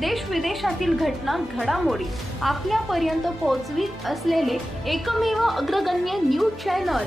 देश विदेशातील घटना घडामोडी आपल्यापर्यंत पोहोचवीत असलेले एकमेव अग्रगण्य news channel.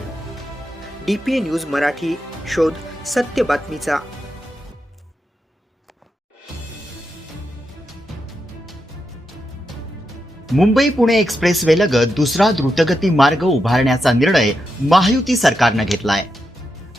DPA news Marathi शोध सत्य बातमीचा. मुंबई पुणे एक्सप्रेसवे लगत दुसरा द्रुतगती मार्ग उभारण्याचा निर्णय महायुती सरकारनं घेतलाय.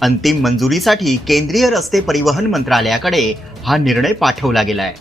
अंतिम मंजुरीसाठी केंद्रीय रस्ते परिवहन मंत्रालयाकडे हा निर्णय पाठवला गेलाय.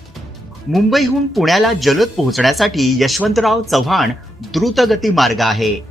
मुंबईहून पुण्याला जलद पोहोचण्यासाठी यशवंतराव चव्हाण द्रुतगती मार्ग आहे.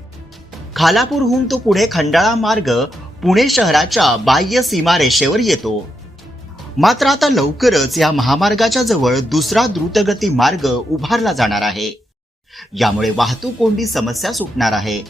खालापूरहून तो पुढे खंडाळा मार्ग पुणे शहराच्या बाह्य सीमारेषेवर येतो. मात्र आता लवकरच या महामार्गाच्या जवळ दुसरा द्रुतगती मार्ग उभारला जाणार आहे. यामुळे वाहतूक कोंडी समस्या सुटणार आहे.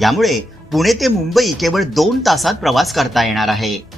यामुळे पुणे ते मुंबई केवळ दोन तासात प्रवास करता येणार आहे.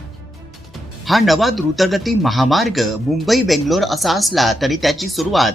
हा नवा द्रुतगती महामार्ग मुंबई बेंगलोर असा असला तरी त्याची सुरुवात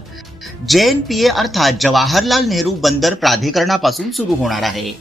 जे एन पी ए अर्थात जवाहरलाल नेहरू बंदर प्राधिकरणापासून सुरू होणार आहे.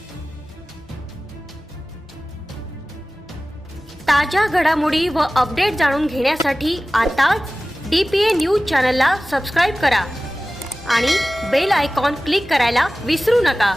ताज्या घडामोडी व अपडेट जाणून घेण्यासाठी आताच डी पी ए न्यूज चॅनलला सबस्क्राईब करा आणि बेल आयकॉन क्लिक करायला विसरू नका.